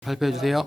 발표해 주세요.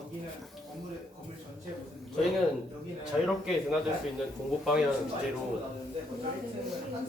저희는 자유롭게 드나들 수 있는 공부방이라는 주제로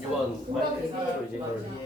이번 마이크로 이제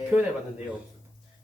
표현해 봤는데요.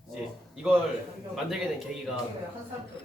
이제 이걸 만들게 된 계기가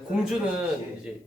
공주는 이제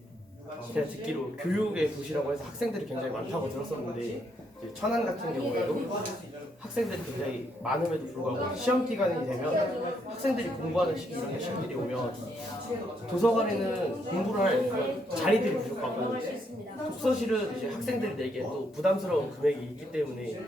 제가 듣기로 교육의 도시라고 해서 학생들이 굉장히 많다고 들었었는데 천안 같은 경우에도 학생들이 굉장히 많음에도 불구하고 시험 기간이 되면 학생들이 공부하는 시기 이런 시험들이 오면 도서관에는 공부를 할 자리들이 부족하고 독서실은 이제 내기에 또 부담스러운 금액이 있기 때문에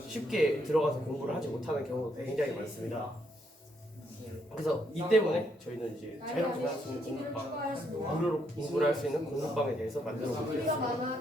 쉽게 들어가서 공부를 하지 못하는 경우가 굉장히 많습니다. 그래서 이 때문에 저희는 이제 수 있는 공부방, 무료로 공부를 할 수 있는 공부방에 대해서 만들어 보게 됐습니다.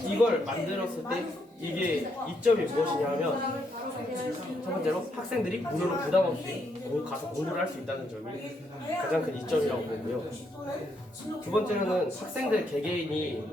이제 이걸 만들었을 때 이게 이점이 무엇이냐 하면 첫 번째로 학생들이 무료로 부담 없이 공- 가서 공부를 할 수 있다는 점이 가장 큰 이점이라고 보고요. 두 번째로는 학생들 개개인이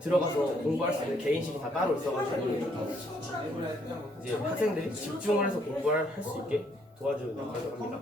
들어가서 공부할 수 있는 개인식이 다 따로 있어가지고 이제 학생들이 집중을 해서 공부를 할수 있게 도와주는 역할을 합니다.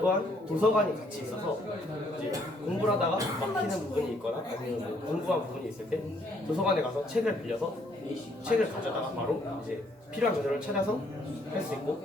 또한 도서관이 같이 있어서 이제 공부를 하다가 막히는 부분이 있거나 아니면 뭐 궁금한 부분이 있을 때 도서관에 가서 책을 빌려서 책을 가져다가 바로 이제 필요한 자료를 찾아서 할 수 있고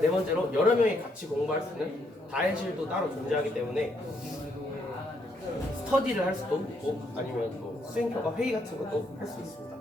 네 번째로 여러 명이 같이 공부할 수 있는 다인실도 따로 존재하기 때문에 스터디를 할 수도 있고 아니면 뭐 수행평가 회의 같은 것도 할 수 있습니다.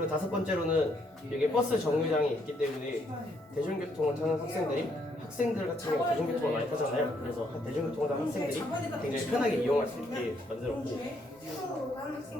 그리고 다섯 번째로는 여기 버스 정류장이 있기 때문에 대중교통을 타는 학생들이 학생들 같은 경우 대중교통을 많이 타잖아요. 그래서 대중교통을 타는 학생들이 굉장히 편하게 이용할 수 있게 만들었고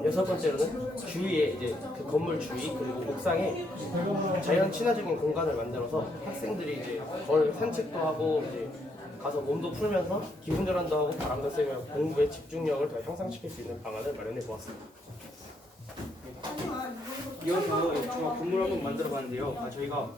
여섯 번째로는 주위에 이제 그 건물 주위 그리고 옥상에 자연 친화적인 공간을 만들어서 학생들이 이제 걸 산책도 하고 이제 가서 몸도 풀면서 기분 전환도 하고 바람도 쐬며 공부에 집중력을 더 향상시킬 수 있는 방안을 마련해 보았습니다. 이어서 중학 건물 한번 만들어 봤는데요. 아, 저희가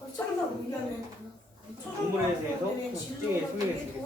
건물에 대해서 특징에 설명해 드리겠습니다.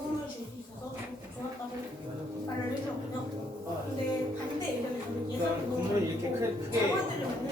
근데 반대 예전에는 일단 예산 건물은 이렇게 크, 크게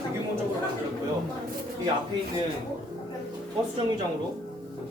대규모적으로 만들었고요. 이 앞에 있는 버스 정류장으로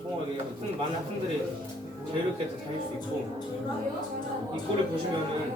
통하게 큰 많은 학생들이 자유롭게 다닐 수 있고 이 꼴을 보시면은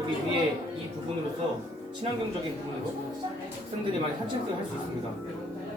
여기 위에 이 부분으로서 친환경적인 부분으로 학생들이 많이 산책도 할수 있습니다.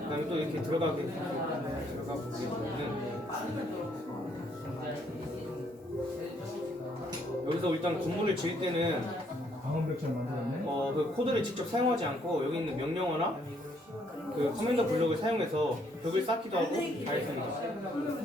그다음에 또 이렇게 들어가게 들어가 보게 되면은 여기서 일단 건물을 지을 때는 방음벽처 만들었네. 어, 그 코드를 직접 사용하지 않고 여기 있는 명령어나 그 커맨더 블록을 사용해서 벽을 쌓기도 하고 다 했습니다.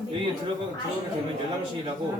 여기에 들어가, 들어가게 되면 열람실이라고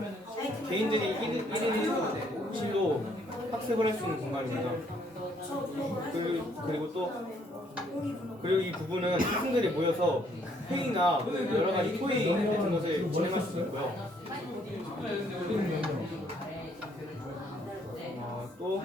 개인들이 1인, 1인 1실로 학습을 할 수 있는 공간입니다. 그리고, 그리고 또 그리고 이 부분은 학생들이 모여서 회의나 그 여러 가지 토의 같은 것을 진행할 수 있고요. 어, 또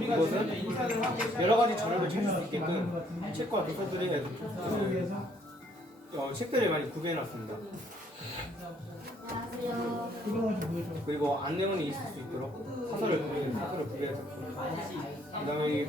이것은 여러 가지 자료를 찾을 수 있게끔 책과 도서들이 그, 어, 책들을 많이 구비해놨습니다. 그리고 안내문이 있을 수 있도록 사설을 구비 사설을 구비해서 그다음에 이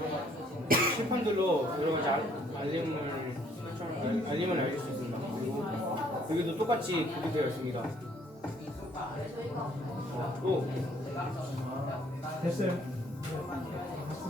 칠판들로 여러 가지 알- 알림을 알- 알림을 알릴 수 있습니다. 그리고 여기도 똑같이 구비되어 있습니다. 또 됐어요.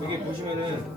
여기 보시면은.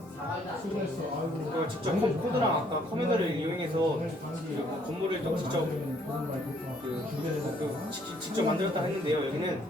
그 직접 컴- 코드랑 아까 커맨더를 이용해서 그 건물을 또 직접 그, 그 직- 직접 만들었다 했는데요. 여기는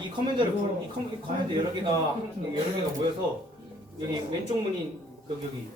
이 커맨드를 불- 이, 커, 이 커맨드 여러 개가 여러 개가 모여서 여기 왼쪽 문이 여기 여기?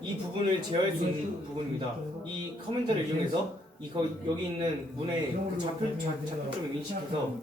이 부분을 제어할 수 있는 부분입니다. 이 커맨드를 이용해서 이 거, 여기 있는 문의 그 좌표 좌- 좌표점을 인식해서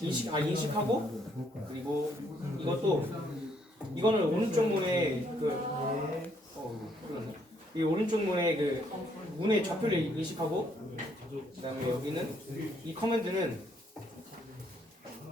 인식 아 인식하고 그리고 이것도 이거는 오른쪽 문에 그 어, 그러네. 이 오른쪽 문에 그 문의 좌표를 인식하고 그다음에 여기는 이 커맨드는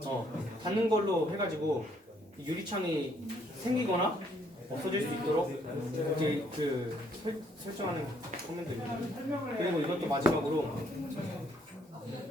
어 닫는 걸로 해가지고 이 유리창이 생기거나 없어질 수 있도록 그, 그 설, 설정하는 커맨드입니다. 그리고 이것도 마지막으로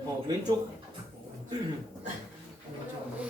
어 왼쪽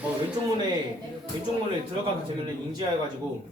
어, 왼쪽 문에 왼쪽 문에 들어가게 되면은 인지해가지고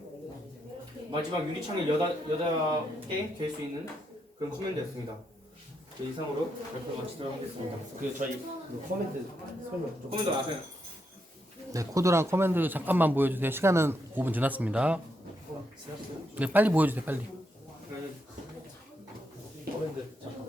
마지막 유리창이 여덟 여덟 개될수 있는 그런 커맨드였습니다. 저 이상으로 발표 마치도록 하겠습니다. 그 저희 그 커맨드 설명 좀 코멘트 앞에 네, 코드랑 커맨드 잠깐만 보여주세요. 시간은 5분 지났습니다. 네, 빨리 보여주세요, 빨리. 커맨드 잠깐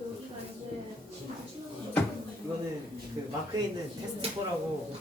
이거는 그 마크에 있는 테스트코라고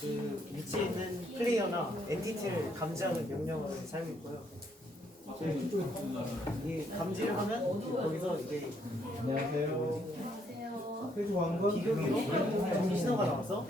그 위치에 있는 플레이어나 엔티티를 감지하는 명령어를 사용했고요. 이 감지를 하면 거기서 이제 안녕하세요. 해주고 하는 건 비교기로 신호가 나와서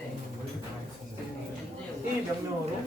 1 명령어로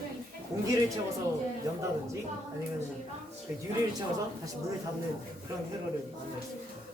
공기를 채워서 연다든지 아니면 그 유리를 채워서 다시 문을 닫는 그런 회로를 만들었습니다.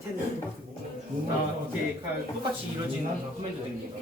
다 이렇게 가- 똑같이 이루어진 코멘트들입니다.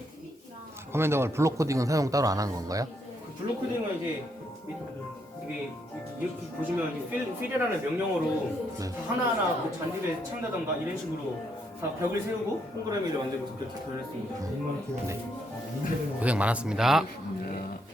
커맨드가 블록 코딩은 사용 따로 안 하는 건가요? 그 블록 코딩은 이제 이게 이렇게 보시면 필, 필이라는 명령어로 하나하나 그 잔디를 찬다던가 이런 식으로 다 벽을 세우고 동그라미를 만들고 그렇게 변했습니다. 고생 많았습니다.